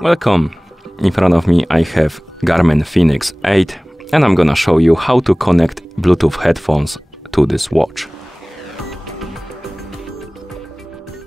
Welcome! In front of me I have Garmin Fenix 8 and I'm gonna show you how to connect Bluetooth headphones to this watch.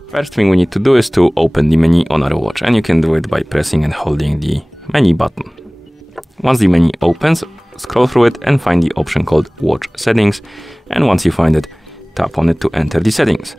First thing we need to do is to open the menu on our watch and you can do it by pressing and holding the menu button. Once the menu opens, scroll through it and find the option called watch settings and once you find it, tap on it to enter the settings.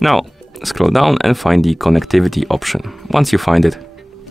Now scroll down and find the connectivity option. Once you find it,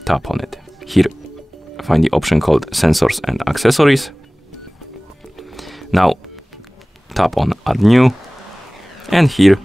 tap on it. Here, find the option called Sensors and Accessories. Now, tap on Add New. And here,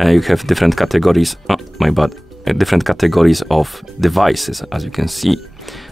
uh, you have different categories. Oh, my bad. Uh, different categories of devices, as you can see.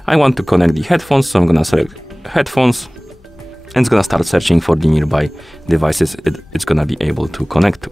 I want to connect the headphones, so I'm gonna select headphones. And it's gonna start searching for the nearby devices it, it's gonna be able to connect to.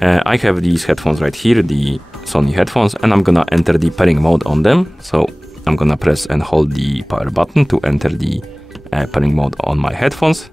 Uh, I have these headphones right here, the Sony headphones, and I'm gonna enter the pairing mode on them. So I'm gonna press and hold the power button to enter the uh, pairing mode on my headphones.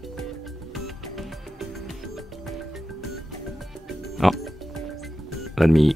Oh, let me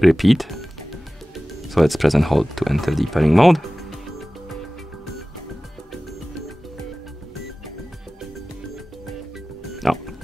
repeat. So let's press and hold to enter the pairing mode.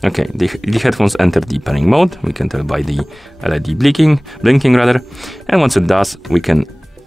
Okay, the, the headphones enter the pairing mode. We can tell by the LED blinking, blinking rather. And once it does, we can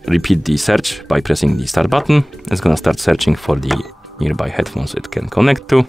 repeat the search by pressing the start button. It's gonna start searching for the nearby headphones it can connect to.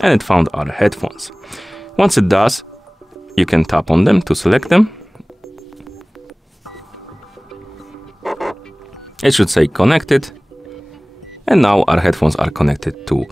And it found our headphones. Once it does, you can tap on them to select them It should say connected. And now our headphones are connected to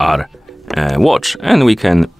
our uh, watch and we can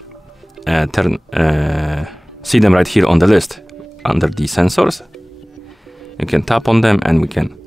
uh, turn uh, see them right here on the list under the sensors. You can tap on them and we can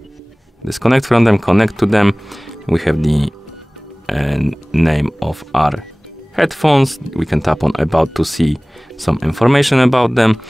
disconnect from them, connect to them. We have the uh, name of our headphones. We can tap on about to see some information about them.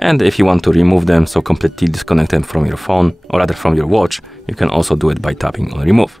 And if you want to remove them, so completely disconnect them from your phone, or rather from your watch, you can also do it by tapping on remove.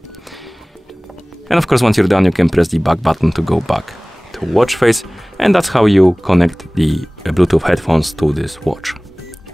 And of course, once you're done, you can press the back button to go back to watch face. And that's how you connect the Bluetooth headphones to this watch.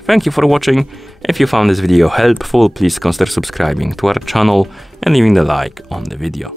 Thank you for watching. If you found this video helpful, please consider subscribing to our channel and leaving the like on the video.